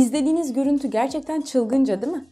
İzlediğiniz görüntü gerçekten çılgınca değil mi?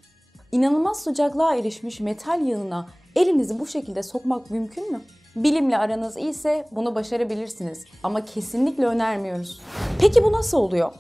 İnanılmaz sıcaklığa erişmiş metal yığınına elinizi bu şekilde sokmak mümkün mü? Bilimle aranız iyiyse bunu başarabilirsiniz ama kesinlikle önermiyoruz. Peki bu nasıl oluyor?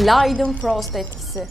Leidenfrost etkisi.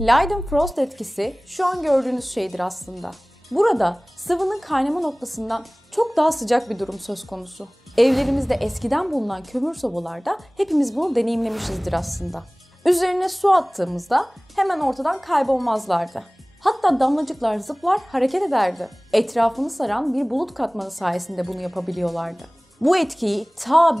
Leidenfrost etkisi şu an gördüğünüz şeydir aslında. Burada sıvının kaynama noktasından çok daha sıcak bir durum söz konusu. Evlerimizde eskiden bulunan kömür sobalarda hepimiz bunu deneyimlemişizdir aslında. Üzerine su attığımızda hemen ortadan kaybolmazlardı. Hatta damlacıklar zıplar hareket ederdi. Etrafını saran bir bulut katmanı sayesinde bunu yapabiliyorlardı. Bu etkiyi ta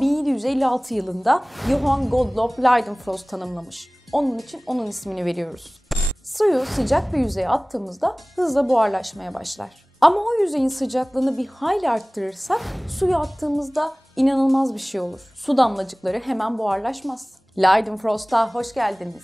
1756 yılında Johann Gottlob Leidenfrost tanımlamış. Onun için onun ismini veriyoruz. Suyu sıcak bir yüzeye attığımızda hızla buharlaşmaya başlar. Ama o yüzeyin sıcaklığını bir hayli arttırırsak suyu attığımızda inanılmaz bir şey olur. Su damlacıkları hemen buharlaşmaz. Leidenfrost'a hoş geldiniz.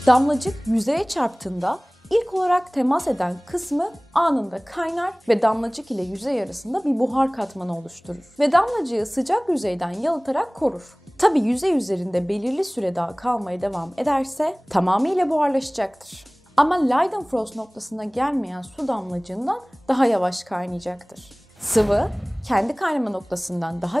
Damlacık yüzeye çarptığında ilk olarak temas eden kısmı anında kaynar ve damlacık ile yüzey arasında bir buhar katmanı oluşturur. Ve damlacığı sıcak yüzeyden yalıtarak korur. Tabi yüzey üzerinde belirli süre daha kalmaya devam ederse tamamıyla buharlaşacaktır. Ama Leidenfrost noktasına gelmeyen su damlacığından daha yavaş kaynayacaktır. Sıvı kendi kaynama noktasından daha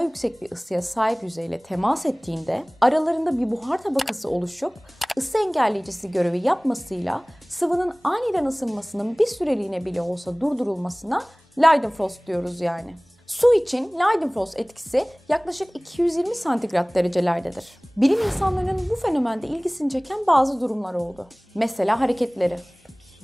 yüksek bir ısıya sahip yüzeyle temas ettiğinde aralarında bir buhar tabakası oluşup ısı engelleyicisi görevi yapmasıyla sıvının aniden ısınmasının bir süreliğine bile olsa durdurulmasına Leidenfrost diyoruz yani. Su için Leidenfrost etkisi yaklaşık 220 santigrat derecelerdedir. Bilim insanlarının bu fenomende ilgisini çeken bazı durumlar oldu. Mesela hareketleri.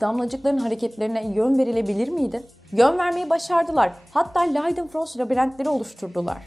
Damlacıkların hareketlerine yön verilebilir miydi? Yön vermeyi başardılar. Hatta Leidenfrost labirentleri oluşturdular.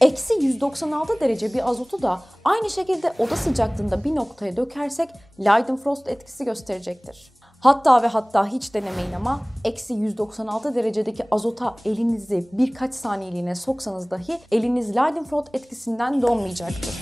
Eksi 196 derece bir azotu da aynı şekilde oda sıcaklığında bir noktaya dökersek Leidenfrost etkisi gösterecektir. Hatta ve hatta hiç denemeyin ama eksi 196 derecedeki azota elinizi birkaç saniyeliğine soksanız dahi eliniz Leidenfrost etkisinden donmayacaktır.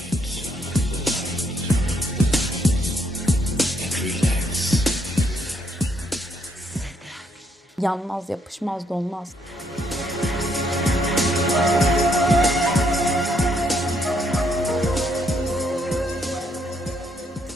Yanmaz, yapışmaz, donmaz.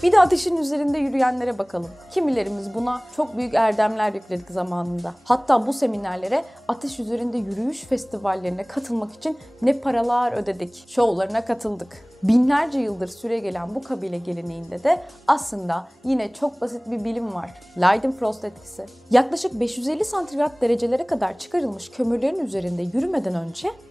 Bir de ateşin üzerinde yürüyenlere bakalım. Kimilerimiz buna çok büyük erdemler yükledik zamanında. Hatta bu seminerlere ateş üzerinde yürüyüş festivallerine katılmak için ne paralar ödedik. Şovlarına katıldık. Binlerce yıldır süre gelen bu kabile geleneğinde de aslında yine çok basit bir bilim var. Leidenfrost etkisi. Yaklaşık 550 santigrat derecelere kadar çıkarılmış kömürlerin üzerinde yürümeden önce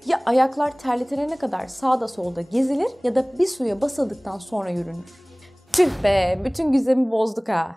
ya ayaklar terletilene kadar sağda solda gezilir ya da bir suya basıldıktan sonra yürünür. Tüh be, bütün güzemi bozduk ha.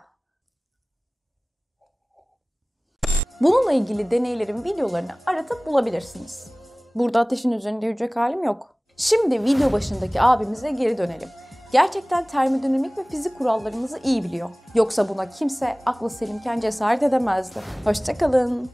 Bununla ilgili deneylerin videolarını aratıp bulabilirsiniz. Burada ateşin üzerinde yürüyecek halim yok. Şimdi video başındaki abimize geri dönelim. Gerçekten termodinamik ve fizik kurallarımızı iyi biliyor. Yoksa buna kimse aklı selimken cesaret edemezdi. Hoşçakalın.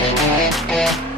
Thank you.